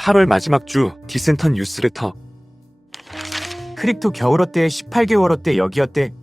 8월 마지막 주 디센턴 뉴스레터 크립토 겨울 어때 18개월 어때 여기 어때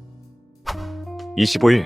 25일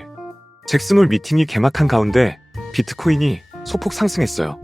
잭슨홀 미팅이 개막한 가운데 비트코인이 소폭 상승했어요.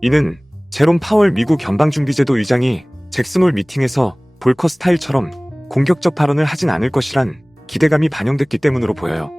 이는 제롬 파월 미국 연방준비제도 의장이 잭슨홀 미팅에서 볼커 스타일처럼 공격적 발언을 하진 않을 것이란 기대감이 반영됐기 때문으로 보여요.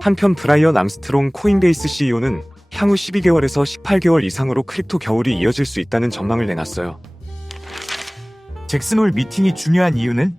한편 브라이언 암스트롱 코인베이스 CEO는 향후 12개월에서 18개월 이상으로 크립토 겨울이 이어질 수 있다는 전망을 내놨어요. 잭슨홀 미팅이 중요한 이유는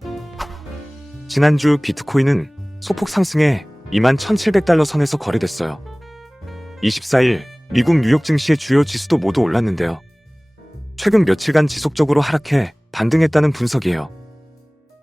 지난주 비트코인은 소폭 상승해 21,700달러 선에서 거래됐어요. 24일 미국 뉴욕 증시의 주요 지수도 모두 올랐는데요. 최근 며칠간 지속적으로 하락해 반등했다는 분석이에요.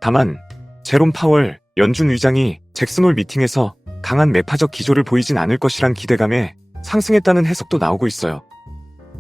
다만 제롬 파월 연준 의장이 잭슨홀 미팅에서 강한 매파적 기조를 보이진 않을 것이란 기대감에 상승했다는 해석도 나오고 있어요.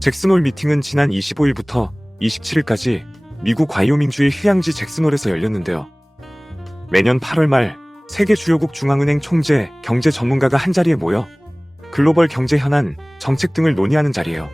잭슨홀 미팅은 지난 25일부터 27일까지 미국 와이오밍주의 휴양지 잭슨홀에서 열렸는데요. 매년 8월 말 세계 주요국 중앙은행 총재, 경제 전문가가 한자리에 모여 글로벌 경제 현안, 정책 등을 논의하는 자리예요.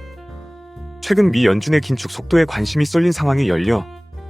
최근 미 연준의 긴축 속도에 관심이 쏠린 상황이 열려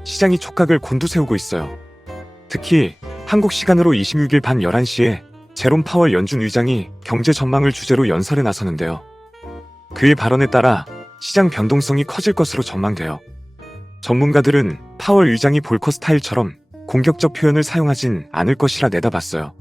시장이 촉각을 곤두세우고 있어요. 특히 한국 시간으로 26일 밤 11시에 제롬 파월 연준 의장이 경제 전망을 주제로 연설에 나서는데요. 그의 발언에 따라 시장 변동성이 커질 것으로 전망돼요. 전문가들은 파월 의장이 볼커 스타일처럼 공격적 표현을 사용하진 않을 것이라 내다봤어요.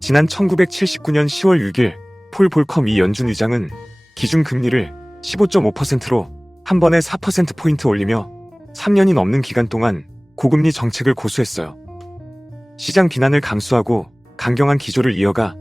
지난 1979년 10월 6일 폴 볼커 미 연준 의장은 기준 금리를 15.5%로 한 번에 4%포인트 올리며 3년이 넘는 기간 동안 고금리 정책을 고수했어요. 시장 비난을 감수하고 강경한 기조를 이어가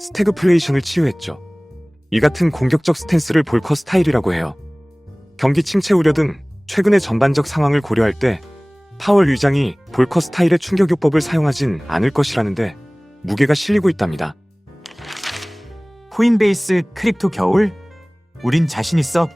스태그플레이션을 치유했죠. 이 같은 공격적 스탠스를 볼커 스타일이라고 해요. 경기 침체 우려 등 최근의 전반적 상황을 고려할 때 파월 의장이 볼커 스타일의 충격요법을 사용하진 않을 것이라는데 무게가 실리고 있답니다. 코인베이스 크립토 겨울 우린 자신 있어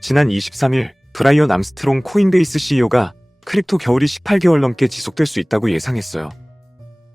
지난 23일 브라이언 암스트롱 코인베이스 CEO가 크립토 겨울이 18개월 넘게 지속될 수 있다고 예상했어요.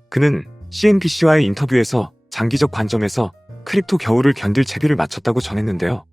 그는 CNBC와의 인터뷰에서 장기적 관점에서 크립토 겨울을 견딜 채비를 마쳤다고 전했는데요.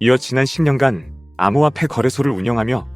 이어 지난 10년간 암호화폐 거래소를 운영하며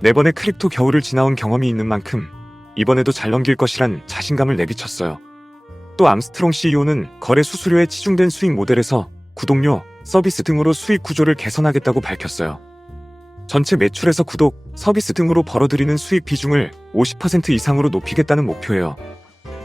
네 번의 크립토 겨울을 지나온 경험이 있는 만큼 이번에도 잘 넘길 것이란 자신감을 내비쳤어요. 또 암스트롱 CEO는 거래 수수료에 치중된 수익 모델에서 구독료, 서비스 등으로 수익 구조를 개선하겠다고 밝혔어요. 전체 매출에서 구독, 서비스 등으로 벌어들이는 수익 비중을 50% 이상으로 높이겠다는 목표예요.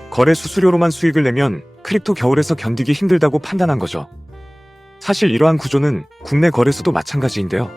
거래 수수료로만 수익을 내면 크립토 겨울에서 견디기 힘들다고 판단한 거죠. 사실 이러한 구조는 국내 거래소도 마찬가지인데요.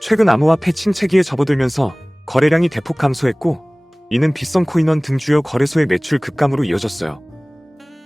최근 암호화폐 침체기에 접어들면서 거래량이 대폭 감소했고 이는 빗썸 코인원 등 주요 거래소의 매출 급감으로 이어졌어요.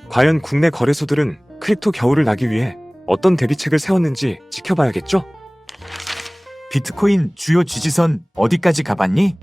과연 국내 거래소들은 크립토 겨울을 나기 위해 어떤 대비책을 세웠는지 지켜봐야겠죠? 비트코인 주요 지지선 어디까지 가봤니?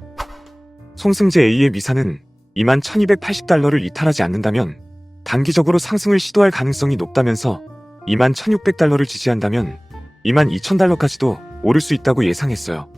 송승재 A의 미사는 2만 1280달러를 이탈하지 않는다면 단기적으로 상승을 시도할 가능성이 높다면서 2만 1600달러를 지지한다면 2만 2000달러까지도 오를 수 있다고 예상했어요.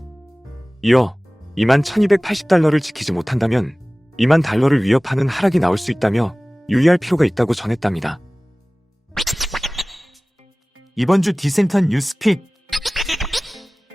이어 2만 1280달러를 지키지 못한다면 2만 달러를 위협하는 하락이 나올 수 있다며 유의할 필요가 있다고 전했답니다. 이번 주 디센턴 뉴스픽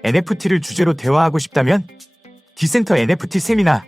NFT를 주제로 대화하고 싶다면 디센터 NFT 세미나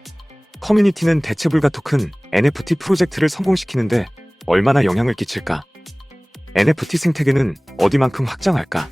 커뮤니티는 대체 불가 토큰 NFT 프로젝트를 성공시키는데 얼마나 영향을 끼칠까? NFT 생태계는 어디만큼 확장할까?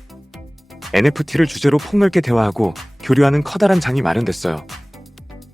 NFT를 주제로 폭넓게 대화하고 교류하는 커다란 장이 마련됐어요.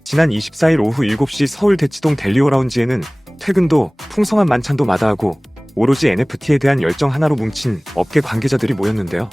지난 24일 오후 7시 서울 대치동 델리오 라운지에는 퇴근도 풍성한 만찬도 마다하고 오로지 NFT에 대한 열정 하나로 뭉친 업계 관계자들이 모였는데요.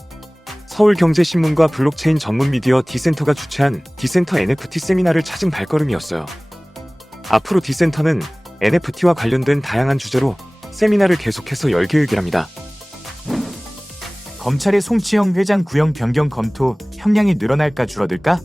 서울경제신문과 블록체인 전문 미디어 디센터가 주최한 디센터 NFT 세미나를 찾은 발걸음이었어요. 앞으로 디센터는 NFT와 관련된 다양한 주제로 세미나를 계속해서 열 계획이랍니다. 검찰의 송치영 회장 구형 변경 검토 형량이 늘어날까 줄어들까?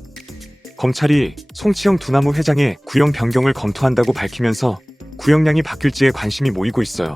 검찰이 송치영 두나무 회장의 구형 변경을 검토한다고 밝히면서 구형량이 바뀔지에 관심이 모이고 있어요.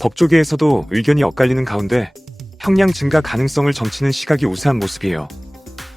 법조계에서도 의견이 엇갈리는 가운데 형량 증가 가능성을 점치는 시각이 우세한 모습이에요.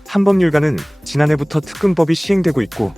한법률가는 지난해부터 특검법이 시행되고 있고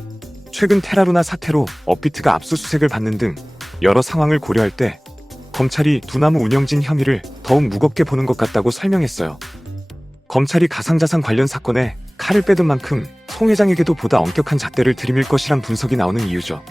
최근 테라루나 사태로 업비트가 압수수색을 받는 등 여러 상황을 고려할 때 검찰이 두나무 운영진 혐의를 더욱 무겁게 보는 것 같다고 설명했어요. 검찰이 가상자산 관련 사건에 칼을 빼든 만큼 송 회장에게도 보다 엄격한 잣대를 들이밀 것이란 분석이 나오는 이유죠.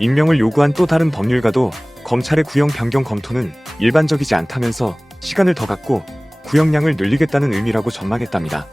임명을 요구한 또 다른 법률가도 검찰의 구형 변경 검토는 일반적이지 않다면서 시간을 더 갖고 구형량을 늘리겠다는 의미라고 전망했답니다.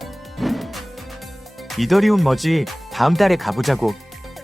이더리움 머지 다음 달에 가보자고.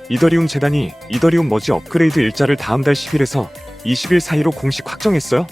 이더리움 재단이 이더리움 머지 업그레이드 일자를 다음 달 10일에서 20일 사이로 공식 확정했어요.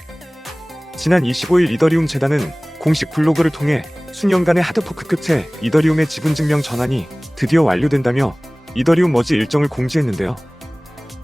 지난 25일 이더리움 재단은 공식 블로그를 통해 수년간의 하드포크 끝에 이더리움의 지분 증명 전환이 드디어 완료된다며 이더리움 머지 일정을 공지했는데요.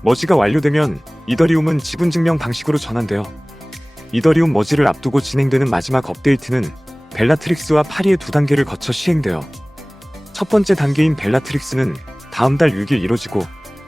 머지가 완료되면 이더리움은 지분 증명 방식으로 전환돼요. 이더리움 머지를 앞두고 진행되는 마지막 업데이트는 벨라트릭스와 파리의 두 단계를 거쳐 시행돼요. 첫 번째 단계인 벨라트릭스는 다음 달 6일 이뤄지고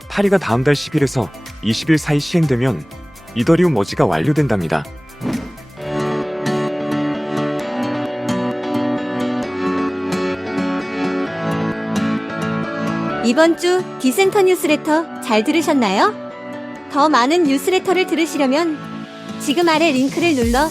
파리가 다음 달 10일에서 20일 사이 시행되면 이더리움 머지가 완료된답니다. 이번 주 디센터 뉴스레터 잘 들으셨나요? 더 많은 뉴스레터를 들으시려면 지금 아래 링크를 눌러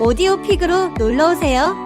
오디오 픽으로 놀러 오세요.